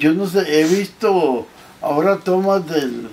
Yo no sé, he visto ahora tomas del,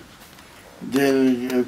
del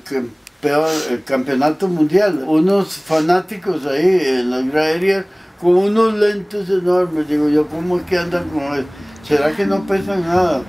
campeonato mundial, unos fanáticos ahí en las graderías con unos lentes enormes. Digo yo, ¿cómo es que andan con eso? ¿Será que no pesan nada?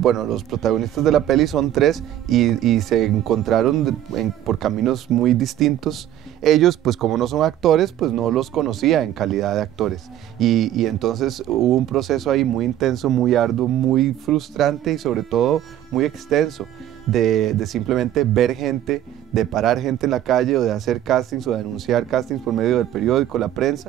Bueno, los protagonistas de la peli son tres y, se encontraron por caminos muy distintos. Ellos, pues como no son actores, pues no los conocía en calidad de actores. Y, entonces hubo un proceso ahí muy intenso, muy arduo, muy frustrante y sobre todo muy extenso. De, de, simplemente ver gente, de parar gente en la calle o de hacer castings o de anunciar castings por medio del periódico, la prensa.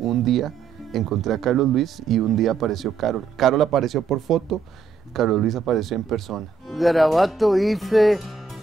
Un día encontré a Carlos Luis y un día apareció Carol. Carol apareció por foto Carlos Luis apareció en persona. Garabato hice,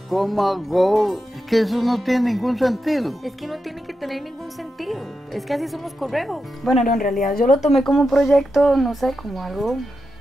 coma, go. Es que eso no tiene ningún sentido. Es que no tiene que tener ningún sentido. Es que así son los correos. Bueno, no, en realidad yo lo tomé como un proyecto, no sé, como algo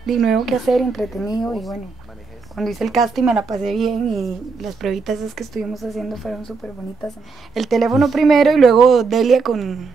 de nuevo que hacer, entretenido y bueno. Cuando hice el casting me la pasé bien y las pruebitas es que estuvimos haciendo fueron súper bonitas. El teléfono primero y luego Delia con,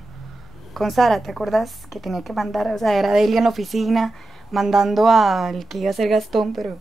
con Sara, ¿te acuerdas? Que tenía que mandar, o sea, era Delia en la oficina, mandando al que iba a ser Gastón, pero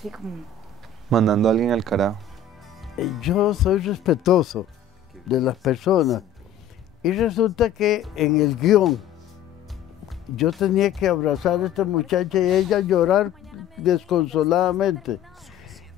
sí como... Mandando a alguien al carajo. Eh, yo soy respetuoso de las personas y resulta que en el guion yo tenía que abrazar a esta muchacha y ella llorar desconsoladamente.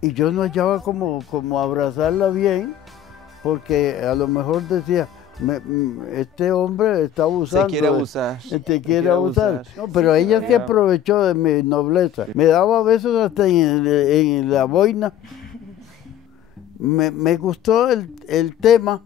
Y yo no hallaba como, como abrazarla bien, porque a lo mejor decía, Mm, este hombre está abusando. Se quiere abusar. Te quiere, abusar. pero ella se aprovechó de mi nobleza. Me daba besos hasta en, la boina. Me, gustó el, tema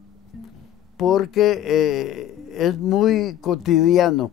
porque eh, es muy cotidiano.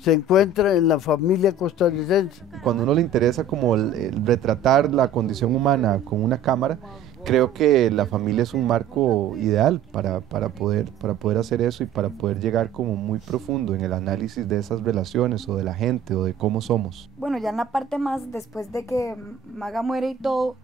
Se encuentra en la familia costarricense. Cuando uno le interesa como retratar la condición humana con una cámara, creo que la familia es un marco ideal para, poder, para poder hacer eso y para poder llegar como muy profundo en el análisis de esas relaciones o de la gente o de cómo somos. Bueno, ya en la parte más después de que Maga muere y todo,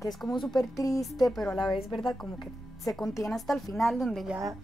que es como súper triste, pero a la vez, ¿verdad? Como que se contiene hasta el final donde ya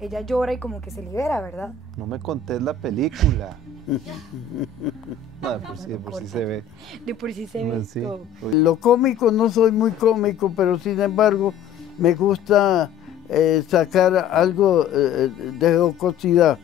ella llora y como que se libera, ¿verdad? No me contés la película. no, de por sí, de por sí se ve. De por sí se ve. Lo cómico no soy muy cómico, pero sin embargo me gusta eh, sacar algo eh, de jocosidad,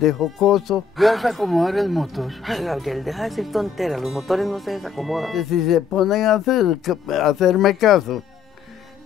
de jocoso. Vas a acomodar el motor. Ay, Gabriel, deja de decir tonteras, los motores no se desacomodan. Si se ponen a, hacer, a hacerme caso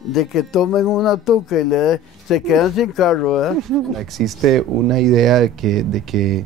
de que tomen una tuca y le se quedan sin carro. Existe una idea de que, de que,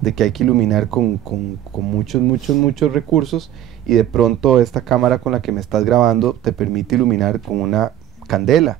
de que hay que iluminar con, con, con, muchos, muchos, muchos recursos y de pronto esta cámara con la que me estás grabando te permite iluminar con una candela.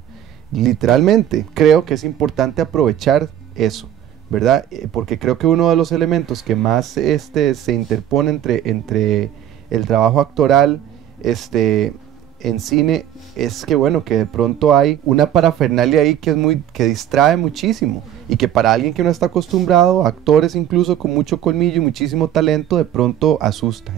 Literalmente, creo que es importante aprovechar eso, ¿verdad? Eh, porque creo que uno de los elementos que más este, se interpone entre, entre el trabajo actoral este, en cine es que bueno, que de pronto hay una parafernalia ahí que es muy que distrae muchísimo y que para alguien que no está acostumbrado, actores incluso con mucho colmillo y muchísimo talento, de pronto asusta,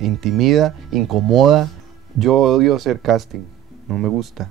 intimida, incomoda. Yo odio hacer casting, no me gusta.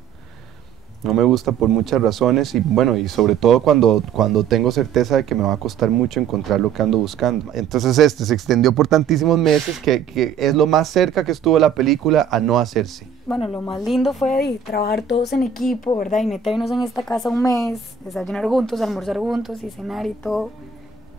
No me gusta por muchas razones y bueno, y sobre todo cuando, cuando tengo certeza de que me va a costar mucho encontrar lo que ando buscando. Entonces este se extendió por tantísimos meses que, que es lo más cerca que estuvo la película a no hacerse. Bueno, lo más lindo fue trabajar todos en equipo, ¿verdad? Y meternos en esta casa un mes, desayunar juntos, almorzar juntos y cenar y todo.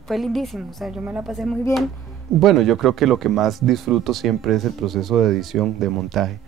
Fue lindísimo, o sea, yo me la pasé muy bien. Bueno, yo creo que lo que más disfruto siempre es el proceso de edición, de montaje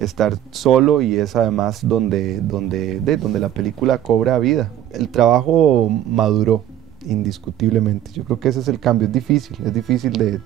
estar solo y es además donde, donde, de, donde la película cobra vida. El trabajo maduró indiscutiblemente. Yo creo que ese es el cambio. Es difícil, es difícil de,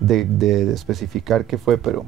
de, especificar qué fue, pero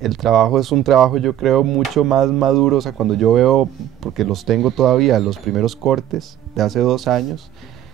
el trabajo es un trabajo yo creo mucho más maduro. O sea, cuando yo veo, porque los tengo todavía, los primeros cortes de hace dos años,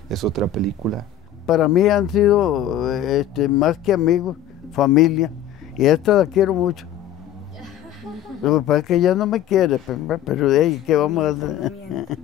es otra película. Para mí han sido este, más que amigos, familia, y esta la quiero mucho. Lo que pasa es que ella no me quiere, pero, de ahí, ¿qué vamos a hacer?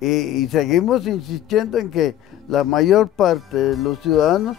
y, seguimos insistiendo en que la mayor parte de los ciudadanos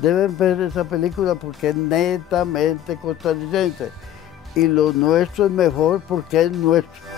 deben ver esa película porque es netamente costarricense. Y lo nuestro es mejor porque es nuestro.